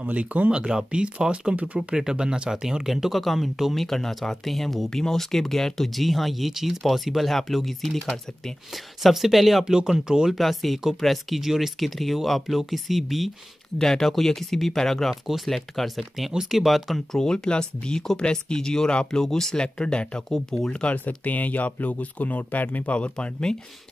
अल्लाम अगर आप भी फास्ट कंप्यूटर ऑपरेटर बनना चाहते हैं और घंटों का काम मिनटों में करना चाहते हैं, वो भी माउस के बगैर तो जी हाँ ये चीज़ पॉसिबल है, आप लोग इजीली कर सकते हैं। सबसे पहले आप लोग कंट्रोल प्लस ए को प्रेस कीजिए और इसके थ्रू आप लोग किसी भी डाटा को या किसी भी पैराग्राफ को सिलेक्ट कर सकते हैं। उसके बाद कंट्रोल प्लस बी को प्रेस कीजिए और आप लोग उस सिलेक्टेड डाटा को बोल्ड कर सकते हैं या आप लोग उसको नोटपैड में पावर पॉइंट में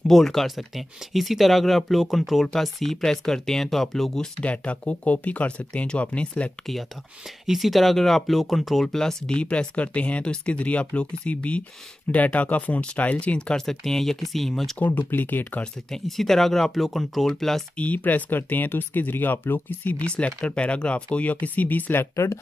बोल्ड कर सकते हैं। इसी तरह अगर आप लोग कंट्रोल प्लस सी प्रेस करते हैं तो आप लोग उस डाटा को कॉपी कर सकते हैं, जो आपने सिलेक्ट किया था। इसी तरह अगर आप लोग कंट्रोल प्लस डी प्रेस करते हैं तो इसके ज़रिए आप लोग किसी भी डाटा का फ़ोन स्टाइल चेंज कर सकते हैं या किसी इमेज को डुप्लीकेट कर सकते हैं। इसी तरह अगर आप लोग कंट्रोल प्लस ई प्रेस करते हैं तो इसके ज़रिए आप लोग किसी भी सिलेक्टेड पैराग्राफ को या किसी भी सिलेक्टेड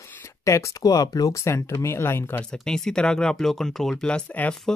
टेक्स्ट को आप लोग सेंटर में अलाइन कर सकते हैं। इसी तरह अगर आप लोग कंट्रोल प्लस एफ़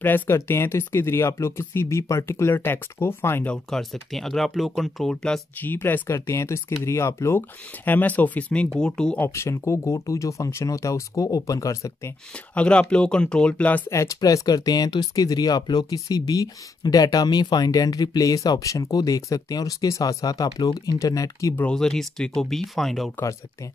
प्रेस करते हैं तो इसके ज़रिए आप लोग किसी भी पर्टिकुलर टेक्स्ट को फाइंड आउट कर सकते हैं। अगर आप लोग कंट्रोल प्लस जी प्रेस करते हैं तो इसके ज़रिए आप लोग एम एस ऑफ़िस में गो टू ऑप्शन को गो टू जो फ़ंक्शन होता है उसको ओपन कर सकते हैं। अगर आप लोग कंट्रोल प्लस एच प्रेस करते हैं तो इसके ज़रिए आप लोग किसी भी डाटा में फाइंड एंड रिप्लेस ऑप्शन को देख सकते हैं और उसके साथ साथ आप लोग इंटरनेट की ब्राउज़र हिस्ट्री को भी फाइंड आउट कर सकते हैं।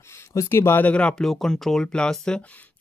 उसके बाद अगर आप लोग कंट्रोल प्लस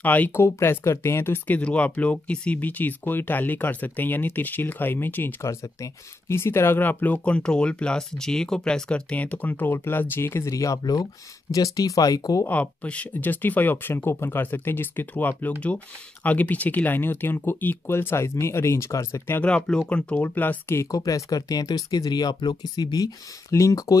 आई को प्रेस करते हैं तो इसके थ्रू आप लोग किसी भी चीज़ को इटैलिक कर सकते हैं, यानी तिरछी लिखाई में चेंज कर सकते हैं। इसी तरह अगर आप लोग कंट्रोल प्लस जे को प्रेस करते हैं तो कंट्रोल प्लस जे के ज़रिए आप लोग जस्टिफाई को आप जस्टिफाई ऑप्शन को ओपन कर सकते हैं, जिसके थ्रू आप लोग जो आगे पीछे की लाइनें होती हैं, उनको इक्वल साइज़ में अरेंज कर सकते हैं। अगर आप लोग कंट्रोल प्लस के को प्रेस करते हैं तो इसके ज़रिए आप लोग किसी भी लिंक को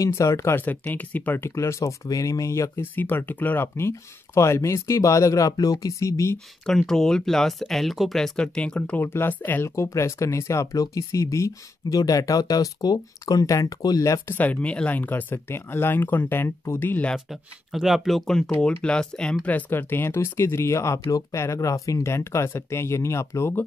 इंसर्ट कर सकते हैं, किसी पर्टिकुलर सॉफ्टवेयर में या किसी पर्टिकुलर अपनी फ़ाइल में। इसके बाद अगर आप लोग किसी भी कंट्रोल प्लस एल को प्रेस करते हैं। कंट्रोल प्लस एल को प्रेस करने से आप लोग किसी भी जो डाटा होता है उसको कंटेंट को लेफ़्ट साइड में अलाइन कर सकते हैं। Align content to the left अगर आप लोग कंट्रोल प्लस एम प्रेस करते हैं तो इसके ज़रिए आप लोग पैराग्राफ इंडेंट कर सकते हैं। यानी आप लोग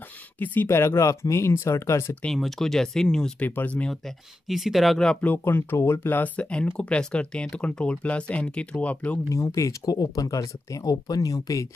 किसी पैराग्राफ में इंसर्ट कर सकते हैं इमेज को, जैसे न्यूज़पेपर्स में होता है। इसी तरह अगर आप लोग कंट्रोल प्लस एन को प्रेस करते हैं तो कंट्रोल प्लस एन के थ्रू आप लोग न्यू पेज को ओपन कर सकते हैं। ओपन न्यू पेज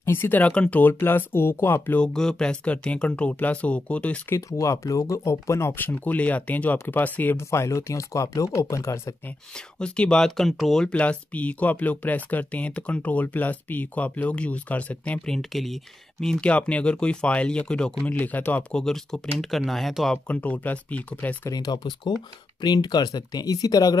इसी तरह कंट्रोल प्लस ओ को आप लोग प्रेस करते हैं कंट्रोल प्लस ओ को तो इसके थ्रू आप लोग ओपन ऑप्शन को ले आते हैं, जो आपके पास सेव्ड फ़ाइल होती हैं, उसको आप लोग ओपन कर सकते हैं। उसके बाद कंट्रोल प्लस पी को आप लोग प्रेस करते हैं तो कंट्रोल प्लस पी को आप लोग यूज़ कर सकते हैं प्रिंट के लिए। मीन कि आपने अगर कोई फ़ाइल या कोई डॉक्यूमेंट लिखा है तो आपको अगर उसको प्रिंट करना है तो आप कंट्रोल प्लस पी को प्रेस करें तो आप उसको प्रिंट कर सकते हैं। इसी तरह अगर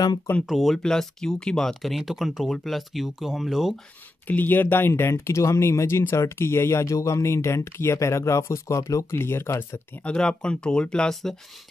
हम कंट्रोल प्लस क्यू की बात करें तो कंट्रोल प्लस क्यू को हम लोग क्लियर द इंडेंट की जो हमने इमेज इंसर्ट की है या जो हमने इंडेंट किया पैराग्राफ उसको आप लोग क्लियर कर सकते हैं। अगर आप कंट्रोल प्लस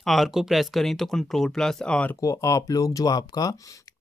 आर को प्रेस करें तो कंट्रोल प्लस आर को आप लोग, जो आपका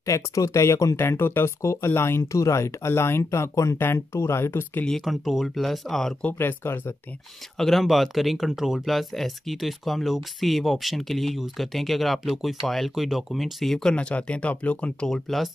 टेक्स्ट होता है या कंटेंट होता है, उसको align to right align content to right उसके लिए कंट्रोल प्लस आर को प्रेस कर सकते हैं। अगर हम बात करें कंट्रोल प्लस एस की तो इसको हम लोग सेव ऑप्शन के लिए यूज़ करते हैं कि अगर आप लोग कोई फ़ाइल कोई डॉक्यूमेंट सेव करना चाहते हैं तो आप लोग कंट्रोल प्लस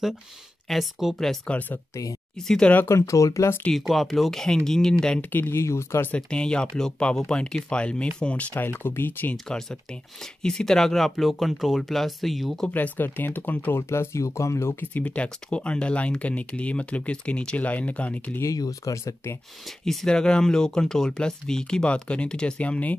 एस को प्रेस कर सकते हैं। इसी तरह कंट्रोल प्लस टी को आप लोग हैंगिंग इंडेंट के लिए यूज़ कर सकते हैं या आप लोग पावर पॉइंट की फ़ाइल में फ़ोन स्टाइल को भी चेंज कर सकते हैं। इसी तरह अगर आप लोग कंट्रोल प्लस यू को प्रेस करते हैं तो कंट्रोल प्लस यू को हम लोग किसी भी टेक्स्ट को अंडरलाइन करने के लिए मतलब कि इसके नीचे लाइन लगाने के लिए यूज़ कर सकते हैं। इसी तरह अगर हम लोग कंट्रोल प्लस वी की बात करें तो जैसे हमने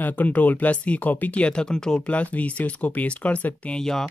कंट्रोल प्लस सी कॉपी किया था कंट्रोल प्लस वी से उसको पेस्ट कर सकते हैं या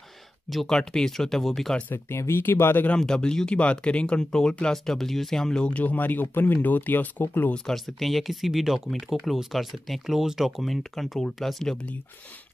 जो कट पेस्ट होता है, वो भी कर सकते हैं। वी के बाद अगर हम डब्ल्यू की बात करें कंट्रोल प्लस डब्ल्यू से हम लोग जो हमारी ओपन विंडो होती है, उसको क्लोज कर सकते हैं या किसी भी डॉक्यूमेंट को क्लोज कर सकते हैं। Close document control plus W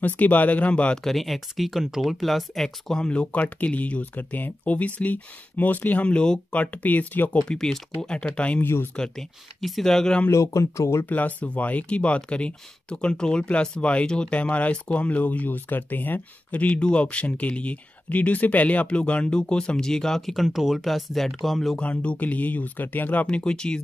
उसके बाद अगर हम बात करें एक्स की कंट्रोल प्लस एक्स को हम लोग कट के लिए यूज़ करते हैं। ओबियसली मोस्टली हम लोग कट पेस्ट या कॉपी पेस्ट को एट अ टाइम यूज़ करते हैं। इसी तरह अगर हम लोग कंट्रोल प्लस वाई की बात करें तो कंट्रोल प्लस वाई जो होता है हमारा, इसको हम लोग यूज़ करते हैं रीडू ऑप्शन के लिए। रीडू से पहले आप लोग गांडू को समझिएगा कि कंट्रोल प्लस जेड को हम लोग गांडू के लिए यूज़ करते हैं। अगर आपने कोई चीज़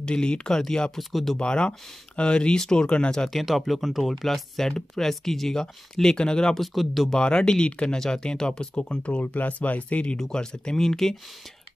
डिलीट कर दिया आप उसको दोबारा रीस्टोर करना चाहते हैं तो आप लोग कंट्रोल प्लस जेड प्रेस कीजिएगा। लेकिन अगर आप उसको दोबारा डिलीट करना चाहते हैं तो आप उसको कंट्रोल प्लस वाई से रीडू कर सकते हैं। मीन के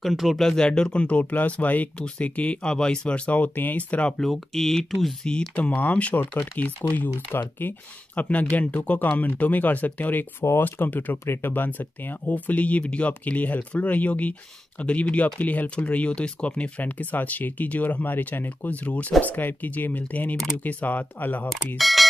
कंट्रोल प्लस जेड और कंट्रोल प्लस वाई एक दूसरे के वाइस वर्षा होते हैं। इस तरह आप लोग ए टू जी तमाम शॉर्टकट कीज़ को यूज़ करके अपना घंटों का काम मिनटों में कर सकते हैं और एक फास्ट कंप्यूटर ऑपरेटर बन सकते हैं। होपफुली ये वीडियो आपके लिए हेल्पफुल रही होगी। अगर ये वीडियो आपके लिए हेल्पफुल रही हो तो इसको अपने फ्रेंड के साथ शेयर कीजिए और हमारे चैनल को ज़रूर सब्सक्राइब कीजिए। मिलते हैं नई वीडियो के साथ। अल्लाह हाफिज़।